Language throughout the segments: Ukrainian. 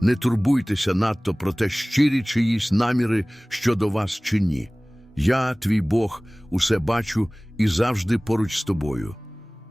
Не турбуйтеся надто про те, щирі чиїсь наміри щодо вас чи ні. Я, твій Бог, усе бачу і завжди поруч з тобою.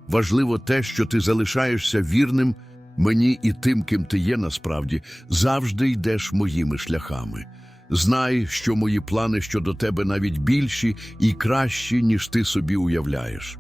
Важливо те, що ти залишаєшся вірним мені і тим, ким ти є насправді, завжди йдеш моїми шляхами. Знай, що мої плани щодо тебе навіть більші і кращі, ніж ти собі уявляєш.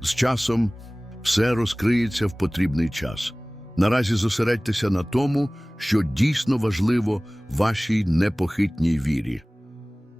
З часом все розкриється в потрібний час. Наразі зосередьтеся на тому, що дійсно важливо вашій непохитній вірі.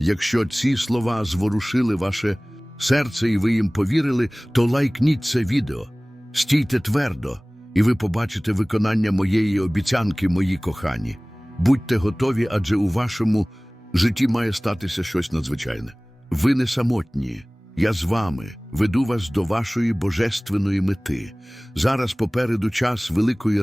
Якщо ці слова зворушили ваше серце і ви їм повірили, то лайкніть це відео, стійте твердо, і ви побачите виконання моєї обіцянки, мої кохані. Будьте готові, адже у вашому житті має статися щось надзвичайне. Ви не самотні. Я з вами веду вас до вашої божественної мети. Зараз попереду час великої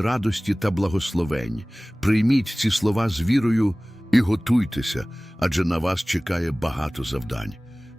радості та благословень. Прийміть ці слова з вірою і готуйтеся, адже на вас чекає багато завдань.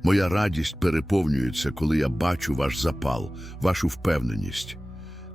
Моя радість переповнюється, коли я бачу ваш запал, вашу впевненість.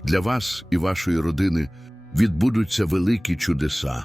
Для вас і вашої родини відбудуться великі чудеса.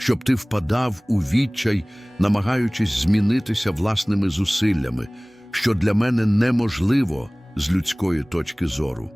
щоб ти впадав у відчай, намагаючись змінитися власними зусиллями, що для мене неможливо з людської точки зору.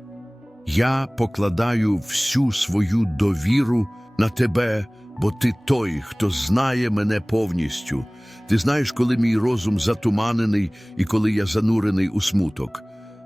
Я покладаю всю свою довіру на тебе, бо ти той, хто знає мене повністю. Ти знаєш, коли мій розум затуманений і коли я занурений у смуток.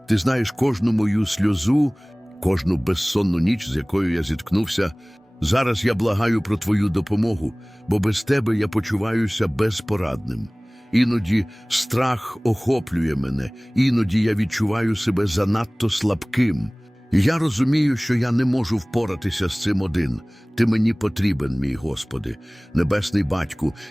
Ти знаєш кожну мою сльозу, кожну безсонну ніч, з якою я зіткнувся. Зараз я благаю про твою допомогу, бо без тебе я почуваюся безпорадним. Іноді страх охоплює мене, іноді я відчуваю себе занадто слабким. Я розумію, що я не можу впоратися з цим один. Ти мені потрібен, мій Господи. Небесний батьку,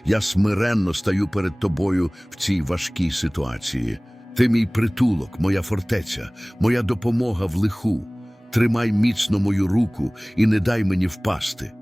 я смиренно стаю перед тобою в цій важкій ситуації. Ти мій притулок, моя фортеця, моя допомога в лиху. Тримай міцно мою руку і не дай мені впасти.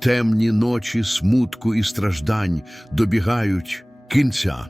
Темні ночі смутку і страждань добігають кінця.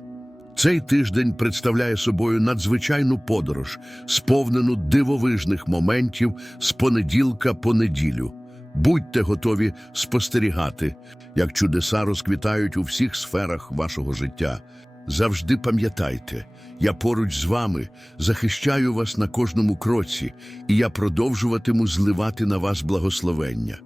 Цей тиждень представляє собою надзвичайну подорож, сповнену дивовижних моментів з понеділка по неділю. Будьте готові спостерігати, як чудеса розквітають у всіх сферах вашого життя. Завжди пам'ятайте, я поруч з вами захищаю вас на кожному кроці, і я продовжуватиму зливати на вас благословення.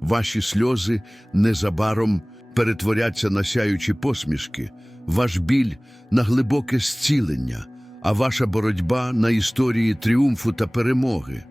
Ваші сльози незабаром перетворяться на сяючі посмішки, ваш біль на глибоке зцілення, а ваша боротьба на історії тріумфу та перемоги.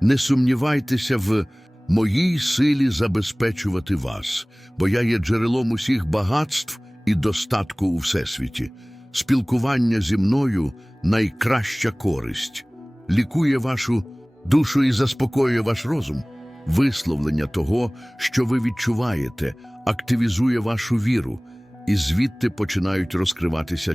Не сумнівайтеся в моїй силі забезпечувати вас, бо я є джерелом усіх багатств і достатку у всесвіті. Спілкування зі мною найкраща користь, лікує вашу душу і заспокоює ваш розум. Висловлення того, що ви відчуваєте, активізує вашу віру, і звідти починають розкриватися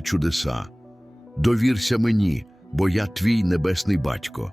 чудеса. Довірся мені, бо я твій небесний батько.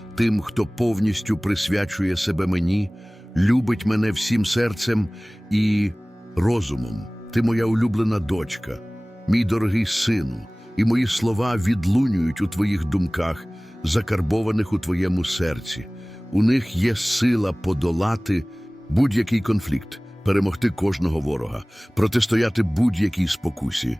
тим, хто повністю присвячує себе мені, любить мене всім серцем і розумом. Ти моя улюблена дочка, мій дорогий сину, і мої слова відлунюють у твоїх думках, закарбованих у твоєму серці. У них є сила подолати будь-який конфлікт, перемогти кожного ворога, протистояти будь-якій спокусі.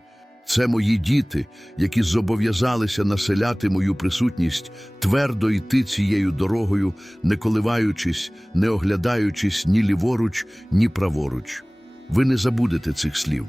Це мої діти, які зобов'язалися населяти мою присутність, твердо йти цією дорогою, не коливаючись, не оглядаючись ні ліворуч, ні праворуч. Ви не забудете цих слів.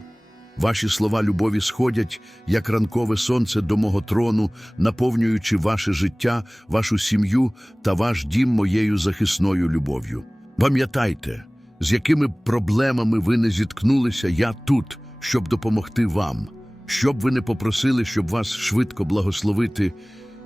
Ваші слова любові сходять, як ранкове сонце до мого трону, наповнюючи ваше життя, вашу сім'ю та ваш дім моєю захисною любов'ю. Пам'ятайте, з якими проблемами ви не зіткнулися, я тут, щоб допомогти вам. Щоб ви не попросили, щоб вас швидко благословити,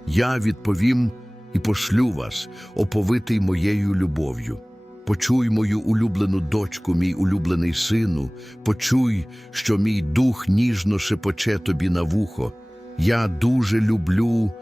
я відповім і пошлю вас, оповитий моєю любов'ю. Почуй мою улюблену дочку, мій улюблений сину, почуй, що мій дух ніжно шепоче тобі на вухо. Я дуже люблю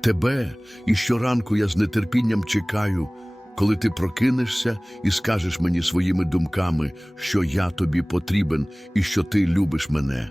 тебе, і щоранку я з нетерпінням чекаю, коли ти прокинешся і скажеш мені своїми думками, що я тобі потрібен і що ти любиш мене.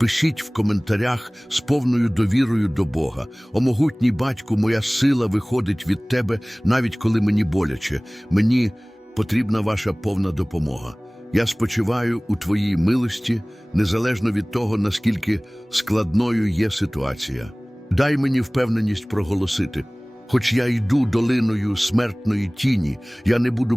Пишіть в коментарях з повною довірою до Бога. О могутній батьку, моя сила виходить від тебе, навіть коли мені боляче. Мені потрібна ваша повна допомога. Я спочиваю у твоїй милості, незалежно від того, наскільки складною є ситуація. Дай мені впевненість проголосити. Хоч я йду долиною смертної тіні, я не буду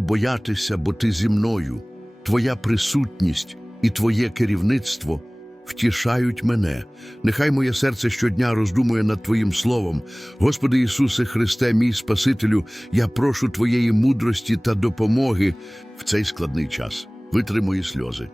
боятися, бо ти зі мною. Твоя присутність і твоє керівництво втішають мене. Нехай моє серце щодня роздумує над Твоїм словом. Господи Ісусе Христе, мій Спасителю, я прошу Твоєї мудрості та допомоги в цей складний час. Витри сльози.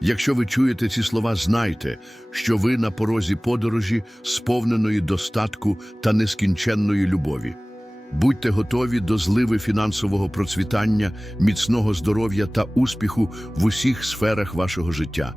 Якщо ви чуєте ці слова, знайте, що ви на порозі подорожі, сповненої достатку та нескінченної любові. Будьте готові до зливи фінансового процвітання, міцного здоров'я та успіху в усіх сферах вашого життя.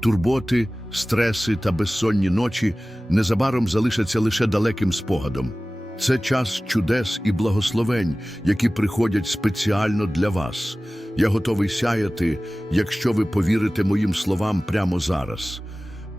Турботи, стреси та безсонні ночі незабаром залишаться лише далеким спогадом. Це час чудес і благословень, які приходять спеціально для вас. Я готовий сяяти, якщо ви повірите моїм словам прямо зараз.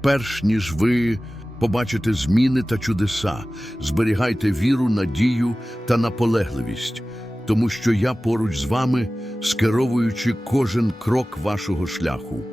Перш ніж ви побачите зміни та чудеса, зберігайте віру, надію та наполегливість, тому що я поруч з вами, скеровуючи кожен крок вашого шляху.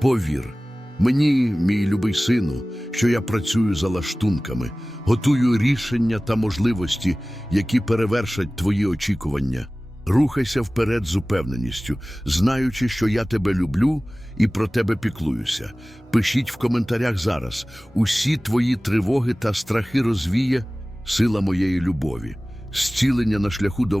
Повір, мені, мій любий сину, що я працюю за лаштунками, готую рішення та можливості, які перевершать твої очікування. Рухайся вперед з упевненістю, знаючи, що я тебе люблю і про тебе піклуюся. Пишіть в коментарях зараз. Усі твої тривоги та страхи розвіє сила моєї любові, зцілення на шляху до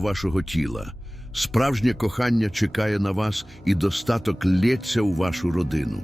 вашого тіла. Справжнє кохання чекає на вас і достаток лється у вашу родину.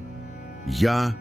Я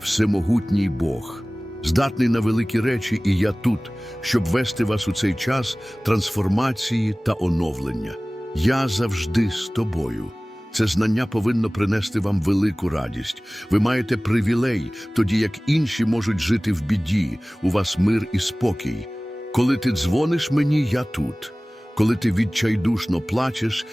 всемогутній Бог, здатний на великі речі, і я тут, щоб вести вас у цей час трансформації та оновлення. Я завжди з тобою. Це знання повинно принести вам велику радість. Ви маєте привілей, тоді як інші можуть жити в біді, у вас мир і спокій. Коли ти дзвониш мені, я тут. Коли ти відчайдушно плачеш,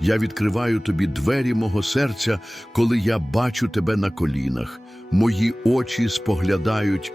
я відкриваю тобі двері мого серця, коли я бачу тебе на колінах. Мої очі споглядають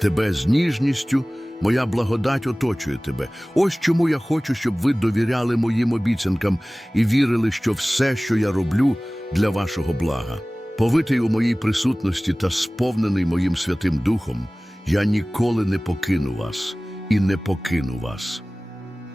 тебе з ніжністю, моя благодать оточує тебе. Ось чому я хочу, щоб ви довіряли моїм обіцянкам і вірили, що все, що я роблю, для вашого блага. Повитий у моїй присутності та сповнений моїм Святим Духом, я ніколи не покину вас і не покину вас.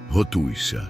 Готуйся.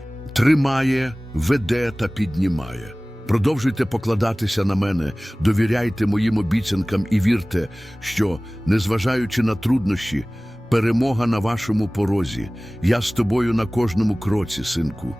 тримає, веде та піднімає. Продовжуйте покладатися на мене, довіряйте моїм обіцянкам і вірте, що, незважаючи на труднощі, перемога на вашому порозі, я з тобою на кожному кроці, синку.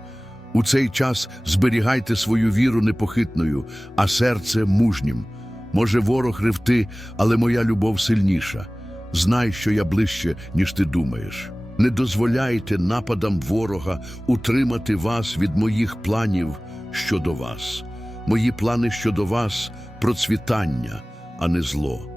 У цей час зберігайте свою віру непохитною, а серце мужнім. Може, ворог ревти, але моя любов сильніша. Знай, що я ближче, ніж ти думаєш. Не дозволяйте нападам ворога утримати вас від моїх планів щодо вас. Мої плани щодо вас процвітання, а не зло.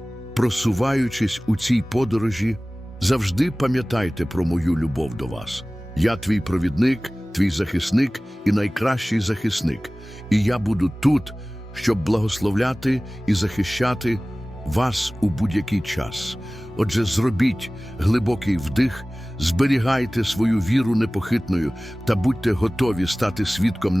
Просуваючись у цій подорожі, завжди пам'ятайте про мою любов до вас. Я твій провідник, твій захисник і найкращий захисник, і я буду тут, щоб благословляти і захищати вас у будь-який час. Отже, зробіть глибокий вдих, зберігайте свою віру непохитною та будьте готові стати свідком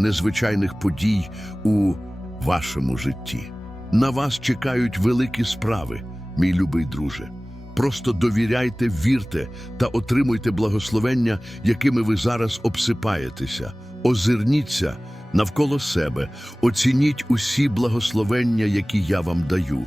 незвичайних подій у вашому житті. На вас чекають великі справи, мій любий друже. Просто довіряйте, вірте та отримуйте благословення, якими ви зараз обсипаєтеся. Озирніться навколо себе, оцініть усі благословення, які я вам даю.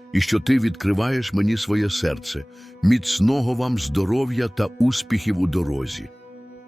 і що ти відкриваєш мені своє серце. Міцного вам здоров'я та успіхів у дорозі.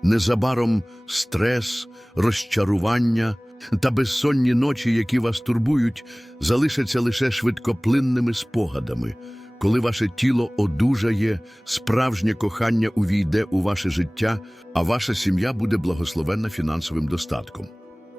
Незабаром стрес, розчарування та безсонні ночі, які вас турбують, залишаться лише швидкоплинними спогадами. Коли ваше тіло одужає, справжнє кохання увійде у ваше життя, а ваша сім'я буде благословенна фінансовим достатком.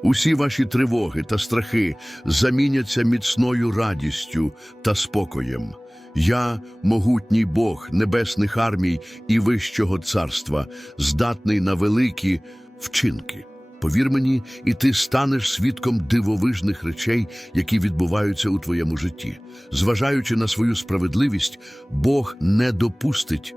Усі ваші тривоги та страхи заміняться міцною радістю та спокоєм. Я, могутній Бог небесних армій і вищого царства, здатний на великі вчинки. Повір мені, і ти станеш свідком дивовижних речей, які відбуваються у твоєму житті. Зважаючи на свою справедливість, Бог не допустить,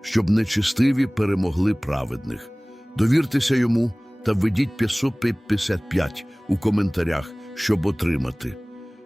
щоб нечистиві перемогли праведних. Довіртеся йому та введіть 555 у коментарях, щоб отримати.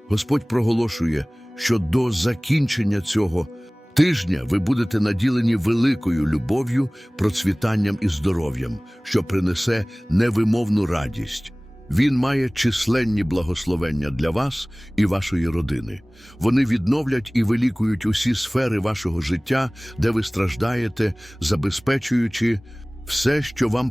Господь проголошує, що до закінчення цього тижня ви будете наділені великою любов'ю, процвітанням і здоров'ям, що принесе невимовну радість. Він має численні благословення для вас і вашої родини. Вони відновлять і вилікують усі сфери вашого життя, де ви страждаєте, забезпечуючи все, що вам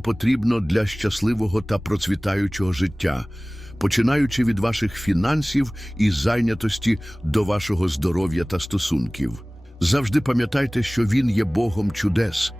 потрібно для щасливого та процвітаючого життя, починаючи від ваших фінансів і зайнятості до вашого здоров'я та стосунків. Завжди пам'ятайте, що Він є Богом чудес.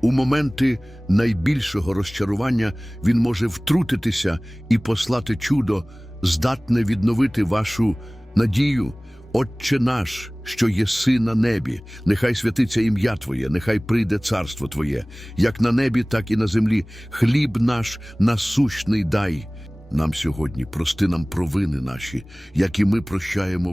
У моменти найбільшого розчарування Він може втрутитися і послати чудо, здатне відновити вашу надію. Отче наш, що єси на небі, нехай святиться ім'я Твоє, нехай прийде царство Твоє, як на небі, так і на землі. Хліб наш насущний дай нам сьогодні, прости нам провини наші, як і ми прощаємо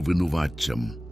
винуватцям.